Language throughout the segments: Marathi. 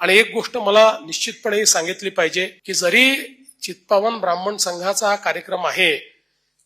आणि एक गोष्ट मला निश्चितपणे सांगितली पाहिजे की जरी चित्पावन ब्राह्मण संघाचा हा कार्यक्रम आहे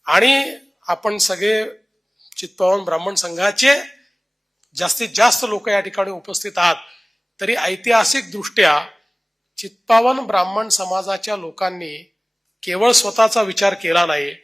आणि आपण सगळे चित्पावन ब्राह्मण संघाचे जास्तीत जास्त लोक या ठिकाणी उपस्थित आहात तरी ऐतिहासिक दृष्ट्या चित्पावन ब्राह्मण समाजाच्या लोकांनी केवळ स्वतःचा विचार केला नाही.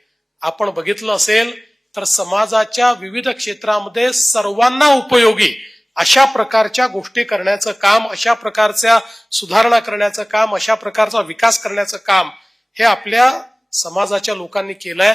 आपण बघितलं असेल तर समाजाच्या विविध क्षेत्रामध्ये सर्वांना उपयोगी अशा प्रकारच्या गोष्टी करण्याचं काम अशा प्रकारच्या सुधारणा करण्याचं काम अशा प्रकारचा विकास करण्याचं काम हे आपल्या समाजाच्या लोकांनी केलंय.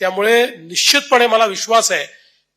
त्यामुळे निश्चितपणे मला विश्वास आहे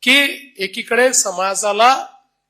की एकीकडे समाजाला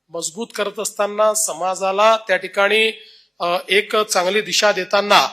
मजबूत करत असताना समाजाला त्या ठिकाणी एक चांगली दिशा देताना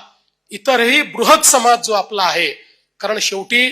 इतरही बृहत समाज जो आपला आहे कारण शेवटी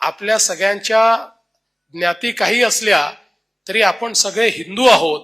आपल्या सगळ्यांच्या ज्ञाती काही असल्या तरी आपण सगळे हिंदू आहोत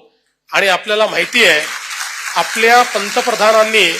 आणि आपल्याला माहिती आहे आपल्या पंतप्रधानांनी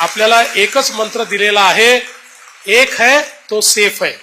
आपल्याला एकच मंत्र दिलेला आहे एक है तो सेफ आहे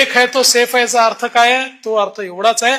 एक है तो सेफ आहे याचा अर्थ काय आहे? तो अर्थ एवढाच आहे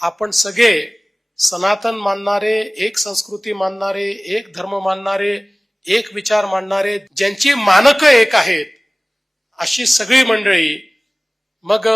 आपण सगळे सनातन मानणारे एक संस्कृती मानणारे एक धर्म मानणारे एक विचार मानणारे ज्यांची मानकं एक आहेत अशी सगळी मंडळी मग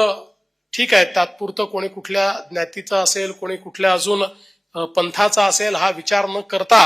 ठीक आहे तात्पुरतं कोणी कुठल्या ज्ञातीचा असेल कोणी कुठल्या अजून पंथाचा असेल हा विचार न करता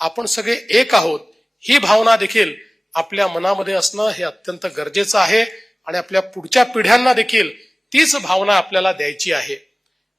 आपण सगळे एक आहोत. ही भावना देखील आपल्या मनामध्ये असणं हे अत्यंत गरजेचं आहे आणि आपल्या पुढच्या पिढ्यांना देखील तीच भावना आपल्याला द्यायची आहे.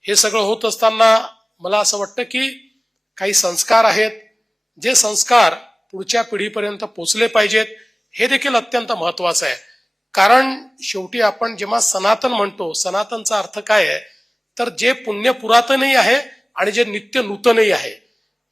हे सगळं होत असताना मला असं वाटतं की काही संस्कार आहेत जे संस्कार पुढच्या पिढीपर्यंत पोचले पाहिजेत हे देखील अत्यंत महत्वाचं आहे. कारण शेवटी आपण जेव्हा सनातन म्हणतो सनातनचा अर्थ काय आहे? तर जे पुण्य पुरातनही आहे आणि जे नित्य नूतनही आहे.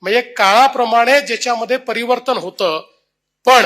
म्हणजे काळाप्रमाणे ज्याच्यामध्ये परिवर्तन होतं पण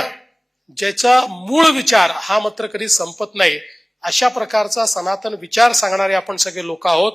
ज्याचा मूळ विचार हा मात्र कधी संपत नाही अशा प्रकारचा सनातन विचार सांगणारे आपण सगळे लोक आहोत.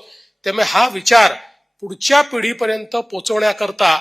त्यामुळे हा विचार पुढच्या पिढीपर्यंत पोचवण्याकरता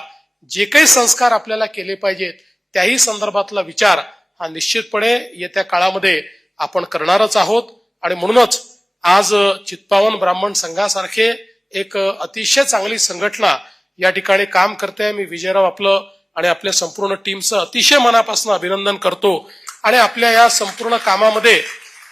जे काही संस्कार आपल्याला केले पाहिजेत त्याही संदर्भातला विचार हा निश्चितपणे येत्या काळामध्ये आपण करणारच आहोत. आणि म्हणूनच आज चित्पावन ब्राह्मण संघासारखे एक अतिशय चांगली संघटना या ठिकाणी काम करते. मी विजयराव आपलं आणि आपल्या संपूर्ण टीमचं अतिशय मनापासून अभिनंदन करतो. आणि आपल्या या संपूर्ण कामामध्ये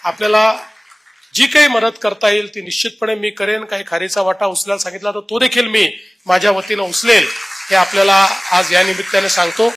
आपल्याला जी काही मदत करता येईल ती निश्चितपणे मी करेन. काही खारीचा वाटा उचलायला सांगितला तर तो देखील मी माझ्या वतीनं उचलेल. हे आपल्याला आज या निमित्ताने सांगतो.